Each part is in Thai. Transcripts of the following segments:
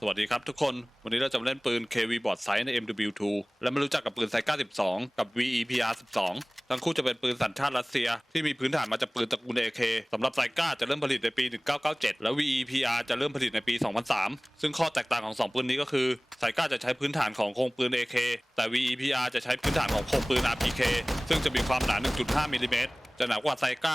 สวัสดีครับทุกคน วันนี้เราจะมาเล่นปืน KV Bot Sight ใน MW2 และมารู้จักกับปืนไซก้า12กับ VEPR 12 ทั้งคู่จะเป็นปืนสัญชาติรัสเซีย ที่มีพื้นฐานมาจากปืนตระกูล AK สำหรับไซก้าจะเริ่มผลิตในปี 1997 และ VEPR จะเริ่มผลิตในปี 2003 ซึ่งข้อแตกต่างของ 2 ปืนนี้ก็คือไซก้าจะใช้พื้นฐานของโครงปืน AK แต่ VEPR จะใช้พื้นฐานของโครงปืน RPK ซึ่งจะมีความหนา 1.5มิลลิเมตรจะหนากว่าไซก้า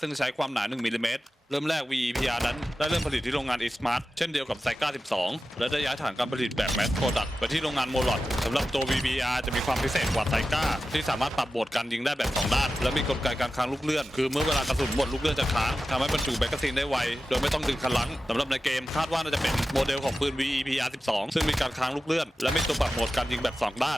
ซึ่งใช้ความหนา 1มิลลิเมตร เริ่มแรก VEPR นั้นได้เริ่มผลิตที่โรงงาน e s m a r t เช่นเดียวกับไซก้า 12 และได้ย้ายฐานการผลิตแบบ Mass Product ไปที่โรงงานโมลอดสำหรับตัว VBR จะมีความพิเศษกว่าไซก้า ที่สามารถปรับโหมดการยิงได้แบบ 2 ด้าน และมีกลไกการค้างลูกเลื่อน คือเมื่อเวลากระสุนหมดลูกเลื่อนจะค้างทำให้บรรจุแมกกาซีนได้ไว โดยไม่ต้องดึงคันลังสำหรับในเกมคาดว่าน่าจะเป็นโมเดลของปืน VEPR 12 ซึ่งมีการค้างลูกเลื่อน และมีตัวปรับโหมดการยิงแบบ 2 ด้า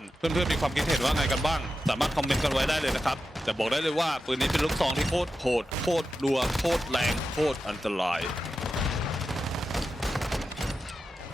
น เพื่อนๆมีความคิดเห็นว่าไงกันบ้าง สามารถคอมเมนต์กันไว้ได้เลยนะครับแต่บอกได้เลยว่าปืนนี้เป็นลูกซองที่โคตรโหดโคตรรัวโคตรแรงโคตรอันตราย